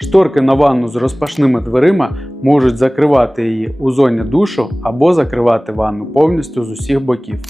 Шторки на ванну з розпашними дверима можуть закривати її у зоні душу або закривати ванну повністю з усіх боків.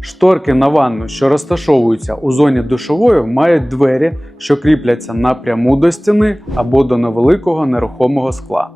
Шторки на ванну, що розташовуються у зоні душової, мають двері, що кріпляться напряму до стіни або до невеликого нерухомого скла.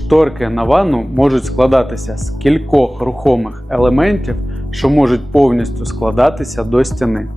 Шторки на ванну можуть складатися з кількох рухомих елементів, що можуть повністю складатися до стіни.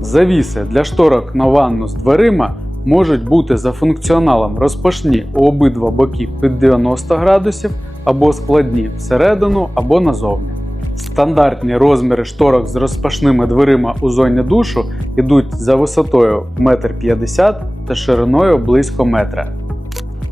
Завіси для шторок на ванну з дверима можуть бути за функціоналом розпашні у обидва боки під 90 градусів або складні всередину або назовні. Стандартні розміри шторок з розпашними дверима у зоні душу йдуть за висотою 1,50 м та шириною близько метра.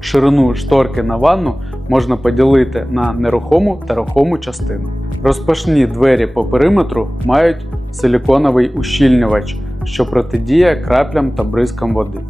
Ширину шторки на ванну можна поділити на нерухому та рухому частину. Розпашні двері по периметру мають силіконовий ущільнювач, що протидіє краплям та бризкам води.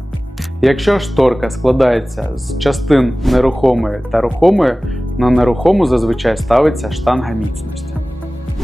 Якщо шторка складається з частин нерухомої та рухомої, на нерухому зазвичай ставиться штанга міцності.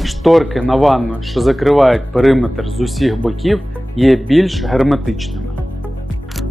Шторки на ванну, що закривають периметр з усіх боків, є більш герметичними.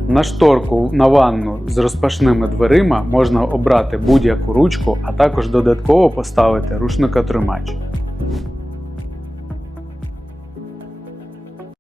На шторку на ванну з розпашними дверима можна обрати будь-яку ручку, а також додатково поставити рушникотримач.